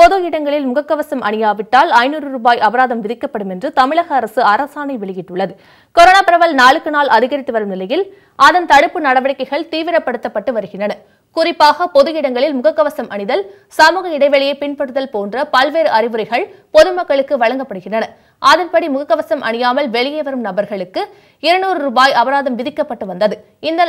பொது இடங்களில் முகக்கவசம் அணியாவிட்டால் ஐநூறு ரூபாய் அபராதம் விதிக்கப்படும் என்று தமிழக அரசு அரசாணை வெளியிட்டுள்ளது. கொரோனா பரவல் நாளுக்கு நாள் அதிகரித்து வரும் நிலையில் அதன் தடுப்பு நடவடிக்கைகள் தீவிரப்படுத்தப்பட்டு வருகின்றன. குறிப்பாக பொது இடங்களில் முகக்கவசம் அணிதல் சமூக இடைவெளியை பின்பற்றுதல் போன்ற பல்வேறு அறிவுரைகள் பொதுமக்களுக்கு வழங்கப்படுகின்றன. அதன்படி முகக்கவசம் அணியாமல் வெளியே வரும் நபர்களுக்கு இருநூறு ரூபாய் அபராதம் விதிக்கப்பட்டு வந்தது. இந்த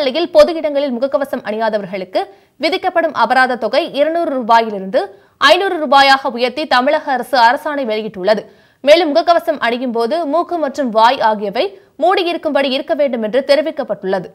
நிலையில் பொது இடங்களில் முகக்கவசம் அணியாதவர்களுக்கு விதிக்கப்படும் அபராத தொகை இருநூறு ரூபாயிலிருந்து ஐநூறு ரூபாயாக உயர்த்தி தமிழக அரசு அரசாணை வெளியிட்டுள்ளது. மேலும் முகக்கவசம் அணியும் போது மூக்கு மற்றும் வாய் ஆகியவை மூடியிருக்கும்படி இருக்க வேண்டும் என்று தெரிவிக்கப்பட்டுள்ளது.